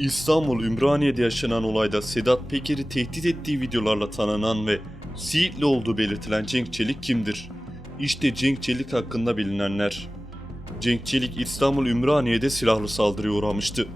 İstanbul Ümraniye'de yaşanan olayda Sedat Peker'i tehdit ettiği videolarla tanınan ve Siirtli olduğu belirtilen Cenk Çelik kimdir? İşte Cenk Çelik hakkında bilinenler. Cenk Çelik İstanbul Ümraniye'de silahlı saldırıya uğramıştı.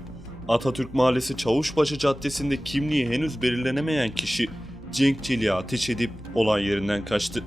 Atatürk Mahallesi Çavuşbaşı Caddesi'nde kimliği henüz belirlenemeyen kişi Cenk Çelik'e ateş edip olay yerinden kaçtı.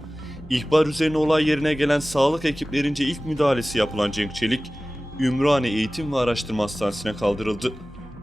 İhbar üzerine olay yerine gelen sağlık ekiplerince ilk müdahalesi yapılan Cenk Çelik, Ümraniye Eğitim ve Araştırma Hastanesi'ne kaldırıldı.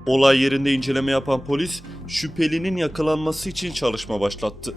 Olay yerinde inceleme yapan polis, şüphelinin yakalanması için çalışma başlattı.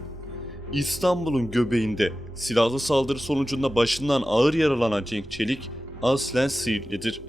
İstanbul'un göbeğinde silahlı saldırı sonucunda başından ağır yaralanan Cenk Çelik, aslen Siirtlidir.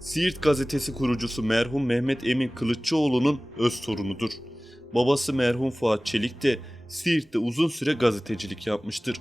Siirt gazetesi kurucusu merhum Mehmet Emin Kılıççıoğlu'nun öz torunudur. Babası merhum Fuat Çelik de Siirt'te uzun süre gazetecilik yapmıştır.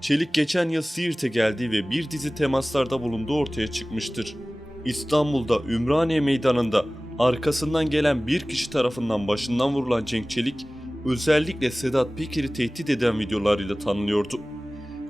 Çelik geçen yıl Siirt'e geldiği ve bir dizi temaslarda bulunduğu ortaya çıkmıştır. İstanbul'da Ümraniye Meydanı'nda arkasından gelen bir kişi tarafından başından vurulan Cenk Çelik, özellikle Sedat Peker'i tehdit eden videolarıyla tanınıyordu.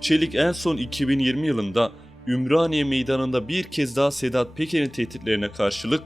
Çelik en son 2020 yılında Ümraniye Meydanı'nda bir kez daha Sedat Peker'in tehditlerine karşılık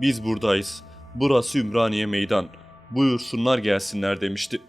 biz buradayız, burası Ümraniye Meydan, buyursunlar gelsinler demişti.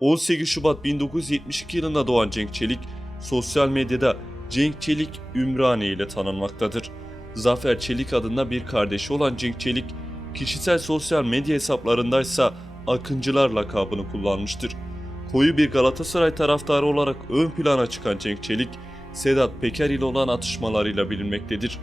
18 Şubat 1972 yılında doğan Cenk Çelik, sosyal medyada Cenk Çelik Ümraniye ile tanınmaktadır. Zafer Çelik adında bir kardeşi olan Cenk Çelik, kişisel sosyal medya hesaplarındaysa Akıncılar lakabını kullanmıştır. Koyu bir Galatasaray taraftarı olarak ön plana çıkan Cenk Çelik, Sedat Peker ile olan atışmalarıyla bilinmektedir.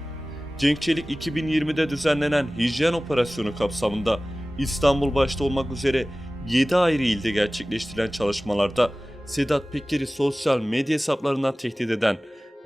Cenk Çelik 2020'de düzenlenen hijyen operasyonu kapsamında İstanbul başta olmak üzere 7 ayrı ilde gerçekleştirilen çalışmalarda Sedat Peker'i sosyal medya hesaplarından tehdit eden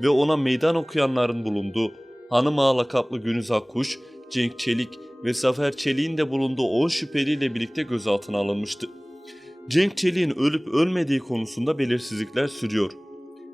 ve ona meydan okuyanların bulunduğu Hanım Ağa lakaplı Günüz Akkuş, Cenk Çelik ve Zafer Çelik'in de bulunduğu 10 şüpheliyle birlikte gözaltına alınmıştı. Cenk Çelik'in ölüp ölmediği konusunda belirsizlikler sürüyor.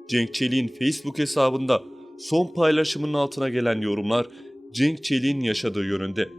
Cenk Çelik'in Facebook hesabında son paylaşımının altına gelen yorumlar Cenk Çelik'in yaşadığı yönünde.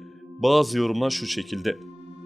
Bazı yorumlar şu şekilde.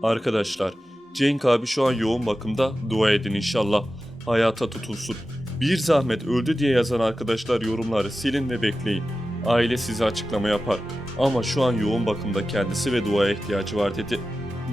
Arkadaşlar, Cenk abi şu an yoğun bakımda dua edin inşallah. Hayata tutulsun. Bir zahmet öldü diye yazan arkadaşlar yorumları silin ve bekleyin. Aile size açıklama yapar. Ama şu an yoğun bakımda kendisi ve duaya ihtiyacı var dedi.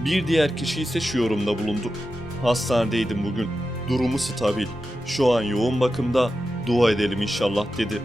Bir diğer kişi ise şu yorumda bulundu. Hastanedeydim bugün. Durumu stabil. Şu an yoğun bakımda dua edelim inşallah dedi.